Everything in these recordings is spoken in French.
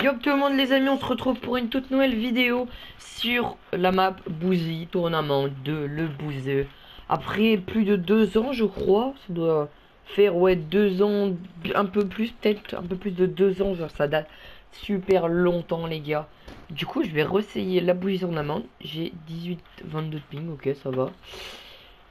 Yo tout le monde les amis, on se retrouve pour une toute nouvelle vidéo sur la map Bouzy, tournament de Le Bouzeux. Après plus de deux ans je crois, ça doit faire ouais deux ans, un peu plus peut-être, un peu plus de deux ans, genre ça date super longtemps les gars. Du coup je vais réessayer la Bouzy tournament, j'ai 18, 22 de ping, ok ça va.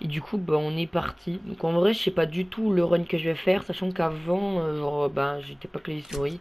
Et du coup bah on est parti. Donc en vrai je sais pas du tout le run que je vais faire, sachant qu'avant euh, bah j'étais pas les souris.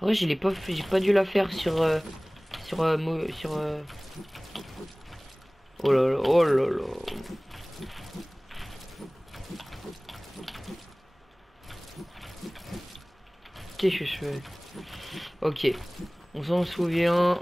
Vrai, j'ai pas pas dû la faire sur euh, sur euh, sur euh... Oh là là, oh là là. Qu'est-ce que je fais? Ok, on s'en souvient.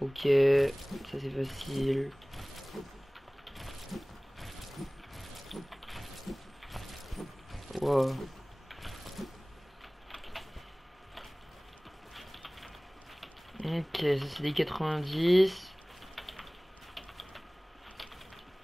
Ok, ça c'est facile. Wow. Ok, ça c'est des 90.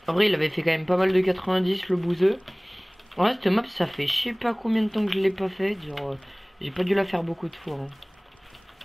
En vrai, il avait fait quand même pas mal de 90, le bouseux. Ouais, cette map, ça fait je sais pas combien de temps que je l'ai pas fait. Genre, euh, j'ai pas dû la faire beaucoup de fois. Hein.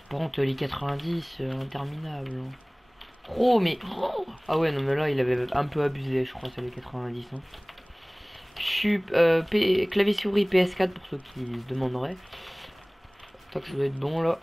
Par contre, les 90, euh, interminable. Hein. Oh, mais... Oh ah ouais, non, mais là, il avait un peu abusé, je crois, c'est les 90. Hein. Je suis... Euh, clavier souris PS4, pour ceux qui se demanderaient. Tant que ça doit être bon, là.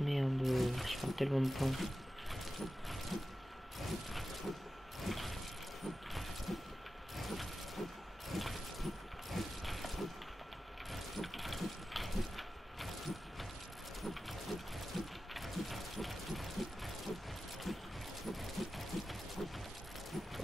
Merde, je prends tellement de temps.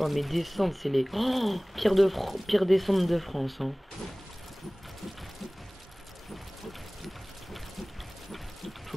Oh mais descendre c'est les oh, pire de pire descente de France hein.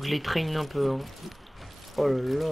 Je les traîne un peu. Hein. Oh là là.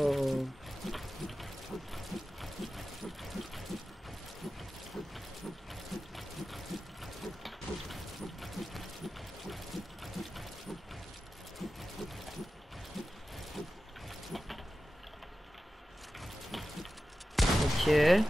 Ok.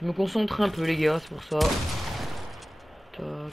Je me concentre un peu les gars, c'est pour ça. Tac.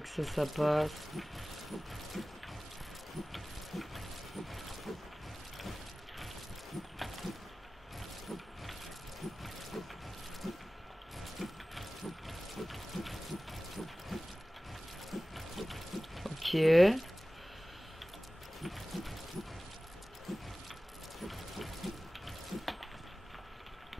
Tac, ça, passe. Ok.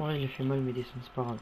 Ouais, j'ai fait mal, mais des c'est pas grave.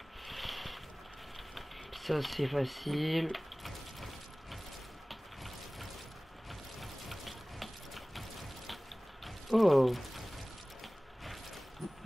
Ça, c'est facile. Oh.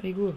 Allez go.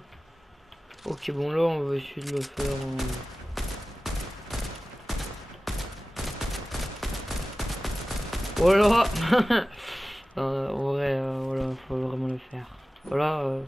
Ok bon là on va essayer de le faire en... Voilà. Euh, En vrai euh, voilà faut vraiment le faire. Voilà euh...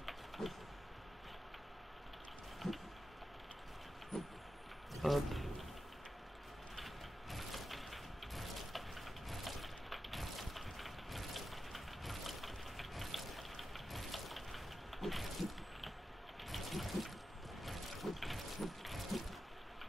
Hop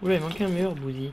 Oula, il manque un mur, Bouzy.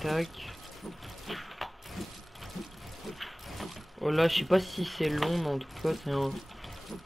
Tac. Oh là, je sais pas si c'est long, mais en tout cas, c'est un...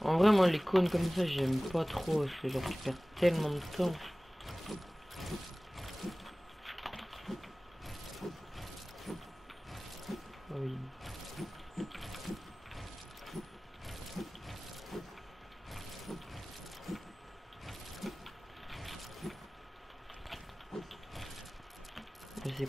En vrai, moi, les cônes comme ça, j'aime pas trop. Parce que genre, tu perds tellement de temps. Ah oui.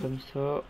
Comme ça.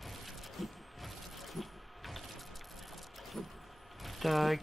Tac.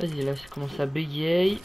Vas-y, là, ça commence à bégayer.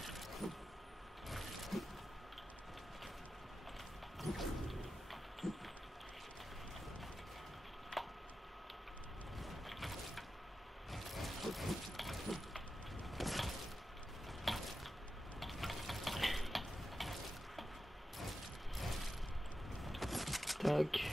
Tac.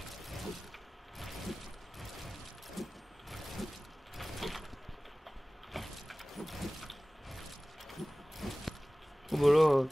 Oh bah là.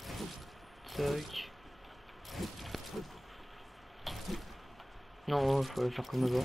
Tac. Non, faut faire comme avant.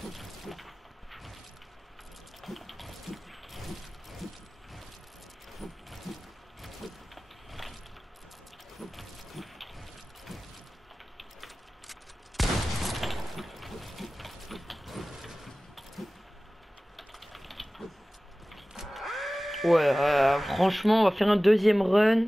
Ouais, euh, franchement, on va faire un deuxième run.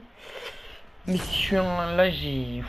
Mais un... Là, j'ai...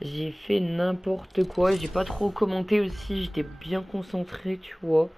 J'ai fait n'importe quoi. J'ai pas trop commenté aussi. J'étais bien concentré, tu vois.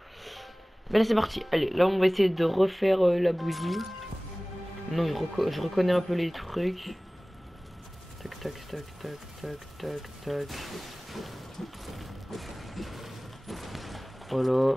Mais là, c'est parti. Allez, là, on va essayer de refaire euh, la bousille. Non, je, je, reconnais un peu les trucs. Tac, tac, tac, tac, tac, tac, tac. Voilà.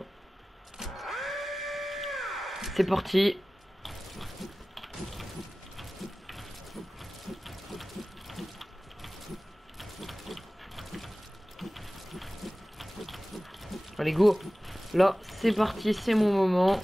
C'est parti. Allez, go Là, c'est parti, c'est mon moment.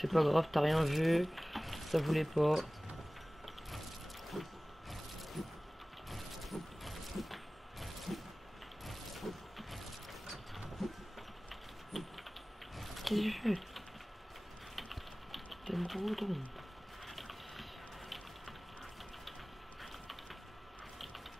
C'est pas grave, t'as rien vu. Ça voulait pas.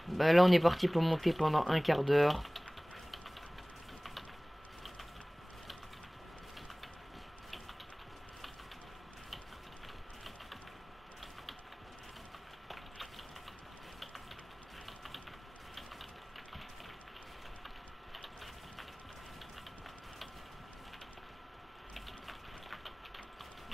Bah là on est parti pour monter pendant un quart d'heure.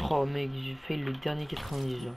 Oh mec, j'ai fait le dernier 90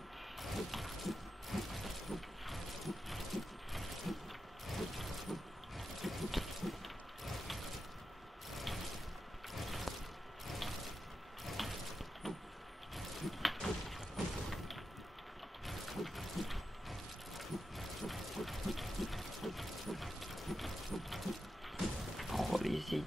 Oh les étiques,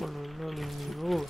oh là là le niveau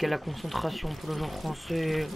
Ok, la concentration pour le genre français.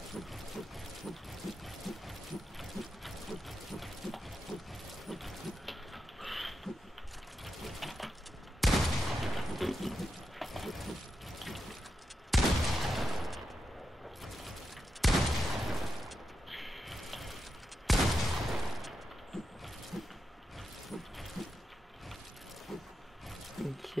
Ok.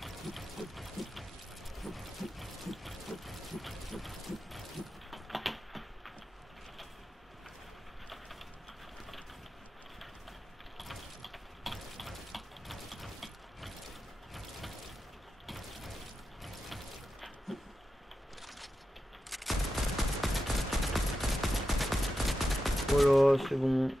Bon.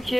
Ok.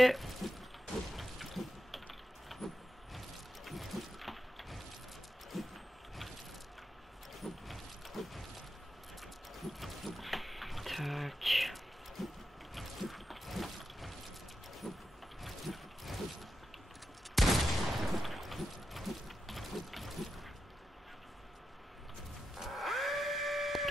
Tac.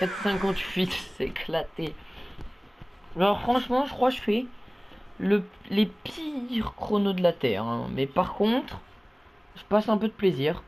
« 4,58, c'est éclaté. Alors franchement, je crois que je fais le, les pires chronos de la Terre. Hein. Mais par contre, je passe un peu de plaisir.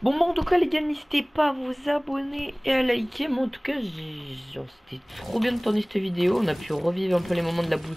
Bon, bon, en tout cas, les gars, n'hésitez pas à vous abonner et à liker. Moi, en tout cas, c'était trop bien de tourner cette vidéo. On a pu revivre un peu les moments de la bou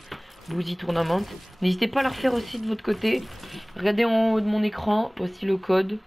Tournament. N'hésitez pas à la refaire aussi de votre côté. Regardez en haut de mon écran aussi le code.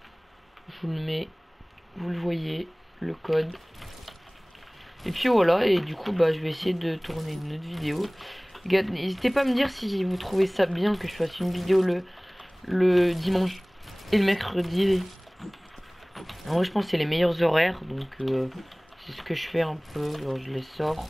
Je vous le mets. Vous le voyez, le code. Et puis voilà, et du coup, bah, je vais essayer de tourner une autre vidéo. N'hésitez pas à me dire si vous trouvez ça bien que je fasse une vidéo le, le dimanche et le mercredi. En vrai, je pense que c'est les meilleurs horaires. Donc, euh, c'est ce que je fais un peu. je les sors.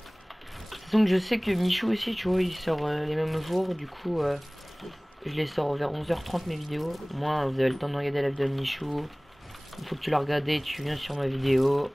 Donc, je sais que Michou aussi, tu vois, il sort euh, les mêmes jours. Du coup, euh, je les sors vers 11h30 mes vidéos. Moi, vous avez le temps de regarder la vidéo de Michou. Il faut que tu la regardes et tu viens sur ma vidéo.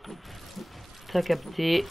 T'as capté.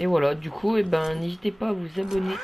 Et voilà, du coup, et eh ben, n'hésitez pas à vous abonner,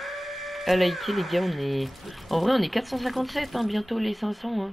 à liker, les gars. On est, en vrai, on est 457, hein, bientôt les 500. Hein.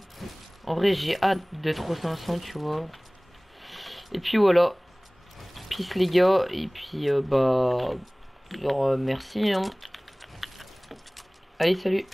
En vrai, j'ai hâte d'être aux 500, tu vois. Et puis voilà. Peace, les gars. Et puis, euh, bah, genre, euh, merci. Hein. Allez, salut.